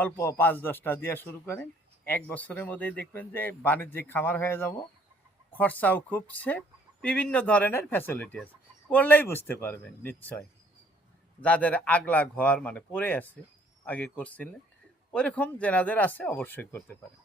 অল্প পাঁচ দশটা দিয়ে শুরু করেন। এক বছরের মধ্যেই দেখবেন যে বাণিজ্যিক খামার হয়ে যাব। খরচাও খুব সেফ বিভিন্ন ধরনের ফ্যাসিলিটি আছে। করলেই বুঝতে পারবেন, নিশ্চয়। যাদের আগলা ঘর মানে পড়ে আছে, আগে করছিলেন ওইরকম যেনাদের আছে অবশ্যই করতে পারে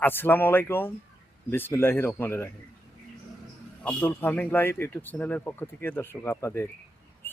আসসালামু আলাইকুম। বিসমিল্লাহ রহমান রাহিম। আব্দুল ফার্মিং লাইভ ইউটিউব চ্যানেলের পক্ষ থেকে দর্শক আপনাদের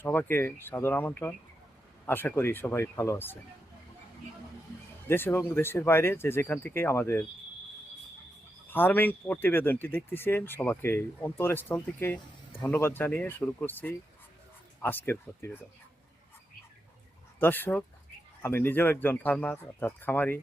সবাইকে সাদর আমন্ত্রণ। আশা করি সবাই ভালো আছেন দেশ এবং দেশের বাইরে যে যেখান থেকে আমাদের ফার্মিং প্রতিবেদনটি দেখতেছেন, সবাইকে অন্তরস্থল থেকে ধন্যবাদ জানিয়ে শুরু করছি আজকের প্রতিবেদন। দর্শক, আমি নিজেও একজন ফার্মার, অর্থাৎ খামারি।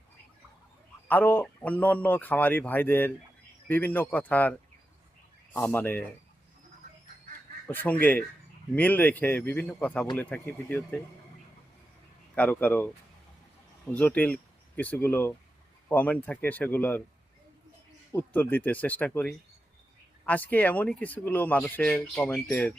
আরও অন্য অন্য খামারি ভাইদের বিভিন্ন কথার মানে সঙ্গে মিল রেখে বিভিন্ন কথা বলে থাকি ভিডিওতে। কারও কারও জটিল কিছুগুলো কমেন্ট থাকে সেগুলোর উত্তর দিতে চেষ্টা করি। আজকে এমনই কিছুগুলো মানুষের কমেন্টের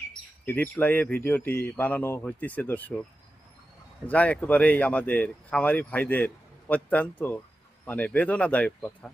রিপ্লাইয়ে ভিডিওটি বানানো হইতেছে দর্শক, যা একেবারেই আমাদের খামারি ভাইদের অত্যন্ত মানে বেদনাদায়ক কথা।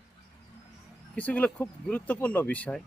কিছুগুলো খুব গুরুত্বপূর্ণ বিষয়।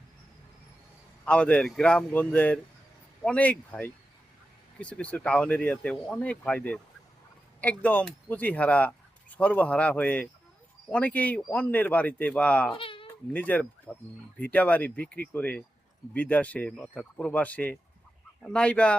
আমাদের গ্রামগঞ্জের অনেক ভাই, কিছু কিছু টাউন এরিয়াতে অনেক ভাইদের একদম পুঁজিহারা, সর্বহারা হয়ে অনেকেই অন্যের বাড়িতে বা নিজের ভিটা বাড়ি বিক্রি করে বিদেশে অর্থাৎ প্রবাসে নাইবা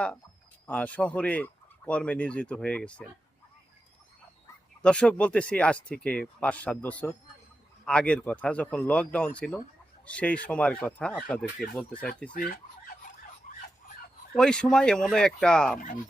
শহরে কর্মে নিয়োজিত হয়ে গেছেন। দর্শক, বলতেছি আজ থেকে পাঁচ সাত বছর আগের কথা, যখন লকডাউন ছিল, সেই সময়ের কথা আপনাদেরকে বলতে চাইতেছি। ওই সময় এমনও একটা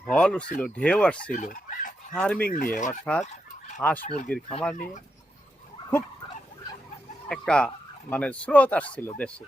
ঢল ছিল, ঢেউ আসছিল ফার্মিং নিয়ে, অর্থাৎ হাঁস মুরগির খামার নিয়ে খুব একটা মানে স্রোত আসছিল দেশে।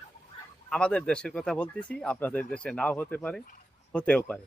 আমাদের দেশের কথা বলতেছি, আপনাদের দেশে নাও হতে পারে, হতেও পারে।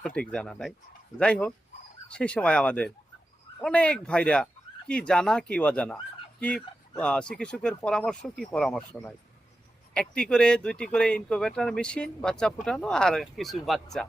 সঠিক জানা নাই। যাই হোক, সেই সময় আমাদের অনেক ভাইরা কি জানা, কি অজানা, কি চিকিৎসকের পরামর্শ, কি পরামর্শ নাই। একটি করে, দুইটি করে ইনকোভেটার মেশিন বাচ্চা ফুটানো আর কিছু বাচ্চা।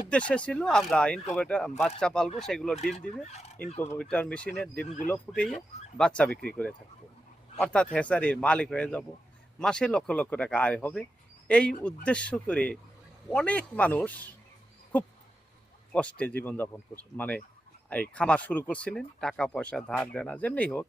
উদ্দেশ্য ছিল আমরা ইনকোভেটার বাচ্চা পালবো, সেগুলো ডিম দিবে। ইনকোভেটার মেশিনের ডিমগুলো ফুটিয়ে বাচ্চা বিক্রি করে থাকব। অর্থাৎ হেসারির মালিক হয়ে যাব। মাসে লক্ষ লক্ষ টাকা আয় হবে। এই উদ্দেশ্য করে অনেক মানুষ খুব কষ্টে জীবনযাপন করছে। মানে এই খামার শুরু করছিলেন, টাকা, পয়সা, ধার, দেনা, যেমনি হোক।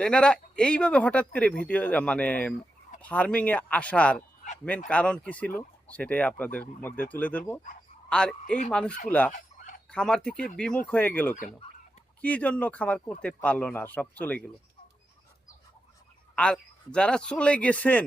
তেনারা এইভাবে হঠাৎ করে ভিডিও মানে ফার্মিংয়ে আসার মেন কারণ কি ছিল? সেটাই আপনাদের মধ্যে তুলে ধরবো। আর এই মানুষগুলা খামার থেকে বিমুখ হয়ে গেল কেন? কি জন্য খামার করতে পারল না? সব চলে গেল। আর যারা চলে গেছেন,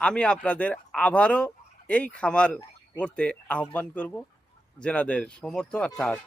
আমি আপনাদের আবারও এই খামার করতে আহ্বান করব। যেনাদের সমর্থ, অর্থাৎ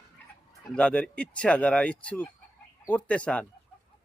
যাদের ইচ্ছা, যারা ইচ্ছুক করতে চান,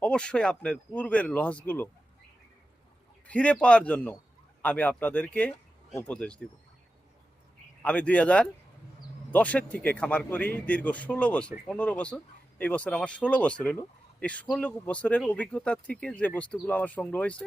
অবশ্যই আপনার পূর্বের লসগুলো ফিরে পাওয়ার জন্য আমি আপনাদেরকে উপদেশ দিব। আমি দুই হাজার দশের থেকে খামার করি দীর্ঘ ষোলো বছর, পনেরো বছর। এই বছর আমার ষোলো বছর হলো। এই ষোলো বছরের অভিজ্ঞতার থেকে যে বস্তুগুলো আমার সংগ্রহ হয়েছে,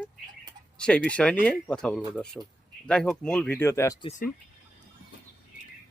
সেই বিষয় নিয়েই কথা বলব দর্শক। যাই হোক, মূল ভিডিওতে আসতেছি।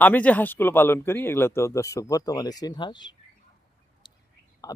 আমি যে হাঁসগুলো পালন করি, এগুলো তো দর্শক বর্তমানে চীন হাঁস।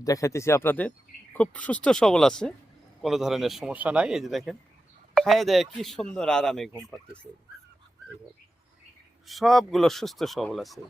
দেখাইতেছি আপনাদের, খুব সুস্থ সবল আছে, কোনো ধরনের সমস্যা নাই। এই যে দেখেন, খাইয়ে দেয় কি সুন্দর আরামে ঘুম পাচ্ছে সবগুলো সুস্থ সবল আছে।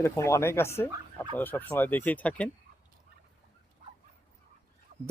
এরকম অনেক আছে, আপনারা সবসময় দেখেই থাকেন।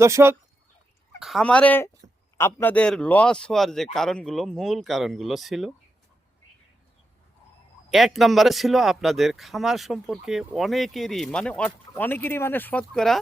দর্শক, খামারে আপনাদের লস হওয়ার যে কারণগুলো, মূল কারণগুলো ছিল, এক নম্বরে ছিল আপনাদের খামার সম্পর্কে অনেকেরই মানে অনেকেরই মানে শতকরা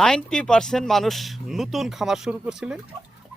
নাইনটি পার্সেন্ট মানুষ নতুন খামার শুরু করছিলেন।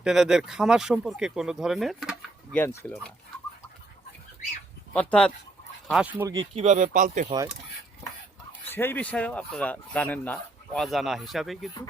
তেনাদের খামার সম্পর্কে কোনো ধরনের জ্ঞান ছিল না। অর্থাৎ হাঁস মুরগি কীভাবে পালতে হয়, সেই বিষয়েও আপনারা জানেন না, অজানা হিসাবে কিন্তু।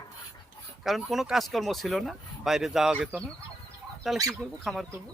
কারণ কোনো কাজকর্ম ছিল না, বাইরে যাওয়া যেত না। তাহলে কী করব, খামার করব।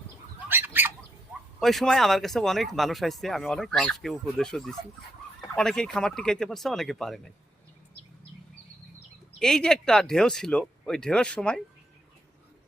ওই সময় আমার কাছে অনেক মানুষ আসছে, আমি অনেক মানুষকে উপদেশও দিছি। অনেকেই খামার টিকাইতে পারছে, অনেকে পারে নাই। এই যে একটা ঢেউ ছিল, ওই ঢেউয়ের সময়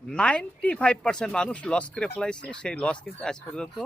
নাইনটি ফাইভ পার্সেন্ট মানুষ লস করে ফেলাইছে, সেই লস কিন্তু আজ পর্যন্ত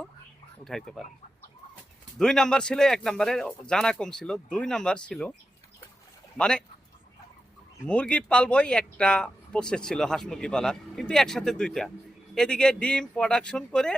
উঠাইতে পারে দুই নাম্বার ছিল, এক নাম্বারে জানা কম ছিল, দুই নাম্বার ছিল মানে মুরগি পালবই একটা প্রসেস ছিল হাঁস মুরগি পালার, কিন্তু একসাথে দুইটা। এদিকে ডিম প্রোডাকশন করে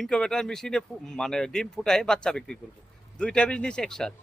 ইনকিউবেটর মেশিনে মানে ডিম ফুটায় বাচ্চা বিক্রি করব। দুইটা বিজনেস একসাথে।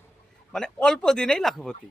মানে অল্প দিনেই লাখপতি।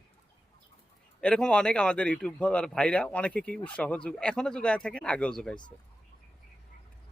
এরকম অনেক আমাদের ইউটিউবার ভাইরা অনেকে কি উৎসাহ যোগ, এখনও যোগায় থাকেন, আগেও যোগাইছে।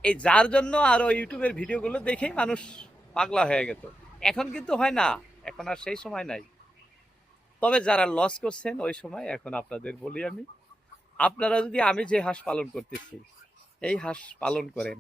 এই যার জন্য আরও ইউটিউবের ভিডিওগুলো দেখেই মানুষ পাগলা হয়ে গেত এখন কিন্তু হয় না, এখন আর সেই সময় নাই। তবে যারা লস করছেন, ওই সময় এখন আপনাদের বলি আমি, আপনারা যদি আমি যে হাঁস পালন করতেছি, এই হাঁস পালন করেন,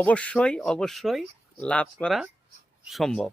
অবশ্যই অবশ্যই লাভ করা সম্ভব।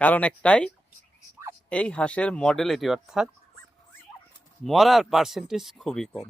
কারণ একটাই, এই হাঁসের মডেলিটি অর্থাৎ মরার পার্সেন্টেজ খুবই কম।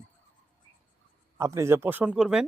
আপনি যে পোষণ করবেন,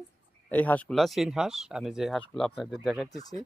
এই হাঁসগুলা চীন হাঁস, আমি যে হাঁসগুলো আপনাদের দেখাচ্ছি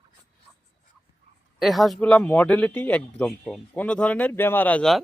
এই হাঁসগুলা মডেলিটি একদম কম। কোনো ধরনের বেমার আজার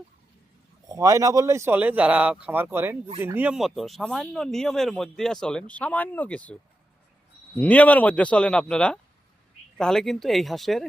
হয় না বললেই চলে, যারা খামার করেন, যদি নিয়ম মতো, সামান্য নিয়মের মধ্যে চলেন, সামান্য কিছু, নিয়মের মধ্যে চলেন আপনারা, তাহলে কিন্তু এই হাঁসের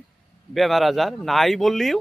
বেমার আজার নাই বললেও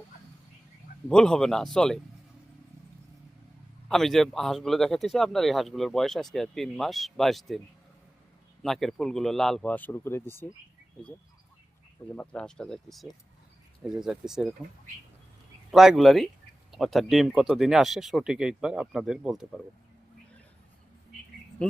ভুল হবে না, চলে। আমি যে হাঁসগুলো দেখাতেছি আপনার এই হাঁসগুলোর বয়স আজকে তিন মাস বাইশ দিন। নাকের ফুলগুলো লাল হওয়া শুরু করে দিছি। এই যে এই যে মাত্র হাঁসটা যাইতেছে। এই যে যাইতেছে এরকম। প্রায়গুলারই, অর্থাৎ ডিম কত দিনে আসে সঠিক এইবার আপনাদের বলতে পারব।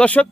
দর্শক,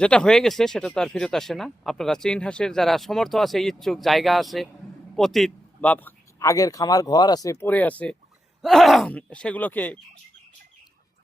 যেটা হয়ে গেছে সেটা তো আর ফেরত আসে না। আপনারা চীন হাঁসের যারা সমর্থ আছে, ইচ্ছুক, জায়গা আছে পতিত বা আগের খামার, ঘর আছে, পড়ে আছে, সেগুলোকে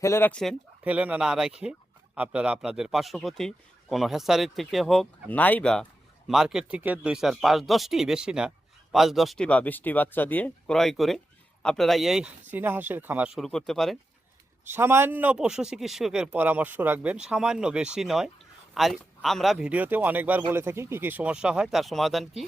ফেলে রাখছেন, ফেলে না রাখে। আপনারা আপনাদের পার্শ্বপতি কোনো হেসারির থেকে হোক, নাই বা মার্কেট থেকে দুই চার পাঁচ দশটি বেশি না, পাঁচ দশটি বা বিশটি বাচ্চা দিয়ে ক্রয় করে আপনারা এই চীনা হাঁসের খামার শুরু করতে পারেন। সামান্য পশু চিকিৎসকের পরামর্শ রাখবেন, সামান্য বেশি নয়। আর আমরা ভিডিওতেও অনেকবার বলে থাকি কী কী সমস্যা হয়, তার সমাধান কি?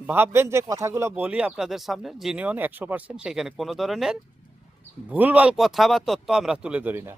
ভাববেন যে কথাগুলো বলি আপনাদের সামনে, জিনিয়ন একশো পার্সেন্ট সেখানে কোনো ধরনের ভুলভাল কথা বা তথ্য আমরা তুলে ধরি না।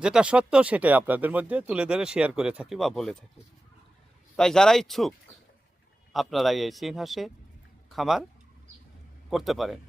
যেটা সত্য সেটাই আপনাদের মধ্যে তুলে ধরে শেয়ার করে থাকি বা বলে থাকি। তাই যারা ইচ্ছুক, আপনারা এই চীন খামার করতে পারেন।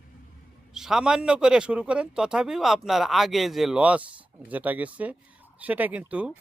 সামান্য করে শুরু করেন, তথাপিও আপনার আগে যে লস যেটা গেছে, সেটা কিন্তু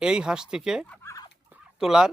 এই হাঁস থেকে তোলার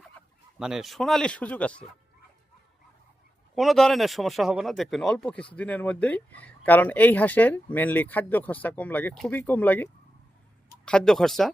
মানে সোনালি সুযোগ আছে। কোনো ধরনের সমস্যা হবে না, দেখবেন অল্প কিছুদিনের মধ্যেই, কারণ এই হাঁসের মেনলি খাদ্য খরচা কম লাগে, খুবই কম লাগে। খাদ্য খরচা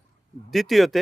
দ্বিতীয়তে,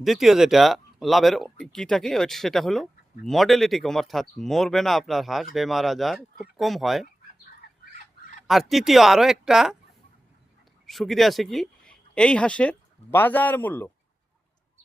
দ্বিতীয় যেটা লাভের কী থাকে সেটা হলো মডেলিটি কম, অর্থাৎ মরবে না আপনার হাঁস, বেমার আজার খুব কম হয়। আর তৃতীয় আরও একটা সুবিধা আছে কি, এই হাঁসের বাজার মূল্য,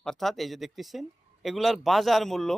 অর্থাৎ এই যে দেখতেছেন, এগুলার বাজার মূল্য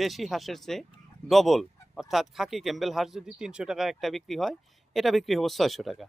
দেশি হাঁসের চেয়ে ডবল। অর্থাৎ খাকি ক্যাম্বেল হাঁস যদি তিনশো টাকা একটা বিক্রি হয়, এটা বিক্রি হবে ছয়শো টাকা।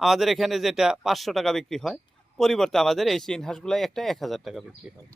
আমাদের এখানে যেটা পাঁচশো টাকা বিক্রি হয়, পরিবর্তে আমাদের এই চিন হাঁসগুলো একটা এক হাজার টাকা বিক্রি হয়।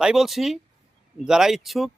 তাই বলছি, যারা ইচ্ছুক,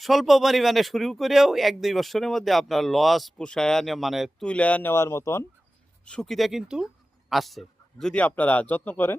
স্বল্প পরিমাণে শুরু করেও এক দুই বছরের মধ্যে আপনার লস, পোষায়া মানে তুলে নেওয়ার মতন সুবিধা কিন্তু আসছে যদি আপনারা যত্ন করেন,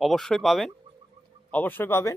অবশ্যই পাবেন অবশ্যই পাবেন।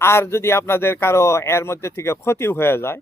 আর যদি আপনাদের কারও এর মধ্যে থেকে ক্ষতি হয়ে যায়,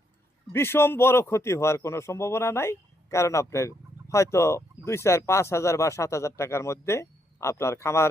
বিষম বড় ক্ষতি হওয়ার কোনো সম্ভাবনা নাই, কারণ আপনার হয়তো দুই চার, পাঁচ হাজার বা সাত হাজার টাকার মধ্যে আপনার খামার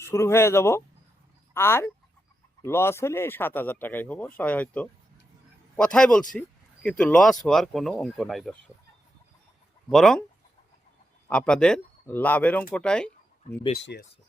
শুরু হয়ে যাব। আর লস হলে সাত হাজার টাকাই হব হয়তো কথাই বলছি, কিন্তু লস হওয়ার কোনো অঙ্ক নাই দর্শক। বরং আপনাদের লাভের অঙ্কটাই বেশি আছে।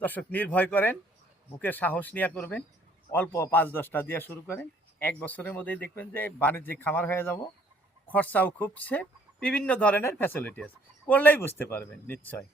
দর্শক, নির্ভয় করেন বুকে সাহস নিয়ে করবেন, অল্প পাঁচ দশটা দিয়ে শুরু করেন। এক বছরের মধ্যেই দেখবেন যে বাণিজ্যিক খামার হয়ে যাব, খরচাও খুব খুবছে, বিভিন্ন ধরনের ফ্যাসিলিটি আছে। করলেই বুঝতে পারবেন, নিশ্চয়।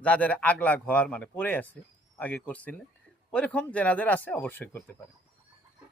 যাদের আগলা ঘর মানে পড়ে আছে, আগে করছিলেন, ওইরকম যেনাদের আছে অবশ্যই করতে পারেন।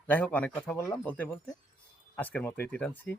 যাই হোক, অনেক কথা বললাম বলতে বলতে। আজকের মতো ইতি টানছি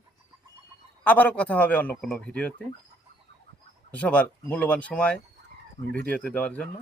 আবারও কথা হবে অন্য কোনো ভিডিওতে। সবার মূল্যবান সময় ভিডিওতে দেওয়ার জন্য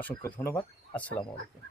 অসংখ্য ধন্যবাদ। আসসালামু আলাইকুম।